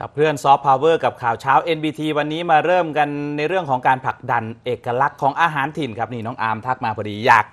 กับเพื่อนซอฟต์พาวเวอร์กับข่าวเช้า NBT วันนี้มาเริ่มกันในเรื่องของการผลักดันเอกลักษณ์ของอาหารถิ่นครับนี่น้องอาร์มทักมาพอดีอยาก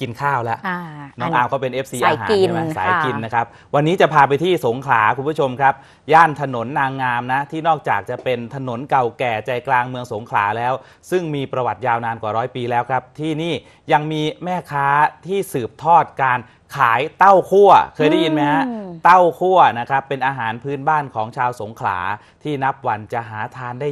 กินข้าวแล้วอ่าน้องอาร์มก็เป็น FC สายอาหารกินใช่ไหมสายค่ะกินนะครับ วันนี้จะพาไปที่สงขลาคุณผู้ชมครับ ย่านถนนนางงามนะ ที่นอกจากจะเป็นถนนเก่าแก่ใจกลางเมืองสงขลาแล้ว ซึ่งมีประวัติยาวนานกว่าร้อยปีแล้วครับ ที่นี่ยังมีแม่ค้าที่สืบทอดการขายเต้าคั่วเคยได้ยินไหมฮะอืมเต้าคั่วนะครับเป็นอาหารพื้นบ้านของชาวสงขลาที่นับวันจะหาทานได้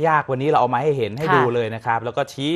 ยากวันนี้เราเอามาให้เห็นให้ค่ะดูเลยนะครับ แล้วก็ชี้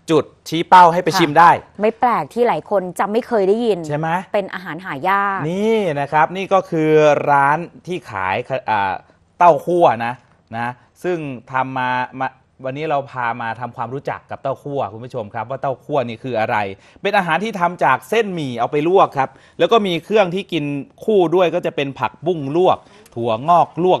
จุดชี้เป้าให้ไปชิมได้ ไม่แปลกที่หลายคนจะไม่เคยได้ยินใช่ไหมเป็นอาหารหายาก นี่นะครับนี่ก็คือร้านที่ขายอ่าเต้าคั่วนะนะซึ่งทำมามาวันนี้เราพามาทำความรู้จักกับเต้าคั่วคุณผู้ชมครับ ว่าเต้าคั่วนี่คืออะไร เป็นอาหารที่ทำจากเส้นหมี่เอาไปลวกครับ แล้วก็มีเครื่องที่กินคู่ด้วยก็จะเป็นผักบุ้งลวก ถั่วงอกลวก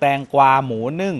แตงกวาหมูนึ่ง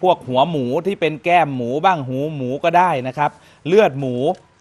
พวกหัวหมูที่เป็นแก้มหมูบ้างหูหมูก็ได้นะครับ เลือดหมู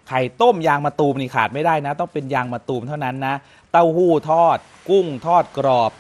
ไข่ต้มยางมะตูมนี่ขาดไม่ได้นะ ต้องเป็นยางมะตูมเท่านั้นนะ เต้าหู้ทอด กุ้งทอดกรอบ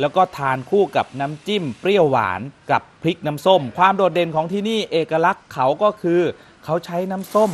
แล้วก็ทานคู่กับน้ำจิ้มเปรี้ยวหวานกับพริกน้ำส้ม ความโดดเด่นของที่นี่เอกลักษณ์เขาก็คือเขาใช้น้ำส้ม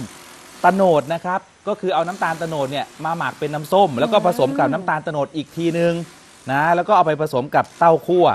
ตะโนดนะครับ ก็คือเอาน้ำตาลตะโนดเนี่ยมาหมักเป็นน้ำส้ม แล้วก็ผสมกับน้ำตาลตะโนดอีกทีนึงนะแล้วก็เอาไปผสมกับเต้าคั่ว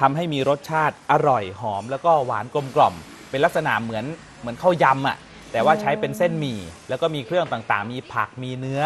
ทำให้มีรสชาติอร่อยหอม แล้วก็หวานกลมกล่อม เป็นลักษณะเหมือนเหมือนข้าวยำอะ แต่ว่าใช้เป็นเส้นหมี่แล้วก็มีเครื่องต่างๆ มีผักมีเนื้อ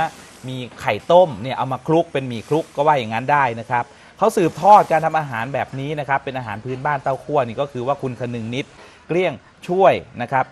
มีไข่ต้มเนี่ยเอามาคลุกเป็นหมี่คลุกก็ว่าอย่างนั้นได้นะครับเขาสืบทอดการทำอาหารแบบนี้นะครับเป็นอาหารพื้นบ้านเต้าคั่วนี่ก็คือว่าคุณคนึงนิดเกลี้ยงช่วยนะครับ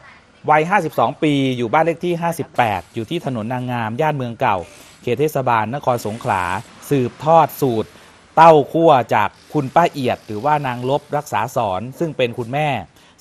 วัย 52 ปีอยู่บ้านเลขที่ 58 อยู่ที่ถนนนางงามย่านเมืองเก่า เขตเทศบาลนครสงขลา สืบทอดสูตร เต้าคั่วจากคุณป้าเอียด หรือว่านางลบรักษาสอนซึ่งเป็นคุณแม่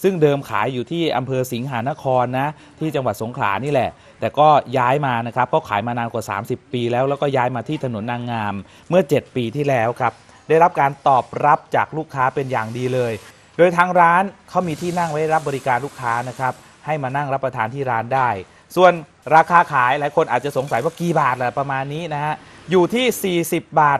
ซึ่งเดิมขายอยู่ที่อำเภอสิงหานครนะที่จังหวัดสงขลานี่แหละ แต่ก็ย้ายมานะครับก็ขายมานานกว่า 30 ปีแล้วแล้วก็ย้ายมาที่ถนนนางงามเมื่อ 7 ปีที่แล้วครับได้รับการตอบรับจากลูกค้าเป็นอย่างดีเลย โดยทางร้านเขามีที่นั่งไว้รับบริการลูกค้านะครับให้มานั่งรับประทานที่ร้านได้ ส่วน ราคาขายหลายคนอาจจะสงสัยว่ากี่บาทแหละประมาณนี้นะฮะอยู่ที่ 40 บาท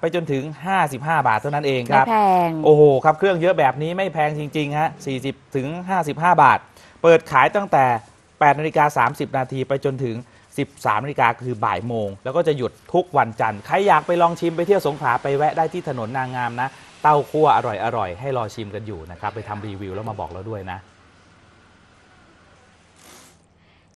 ไปจนถึง 55 บาทเท่านั้นเองคไม่รับแพง โอ้โหครับเครื่องเยอะแบบนี้ไม่แพงจริงๆฮะ40 ถึง 55 บาท เปิดขายตั้งแต่8นาฬิกา30 นาทีไปจนถึง 13นาฬิกาคือบ่ายโมง แล้วก็จะหยุดทุกวันจันทร์ใครอยากไปลองชิมไปเที่ยวสงขลาไปแวะได้ที่ถนนนางงามนะ เต้าคั่วอร่อยๆให้รอชิมกันอยู่นะครับไปทำรีวิวแล้วมาบอกเราด้วยนะ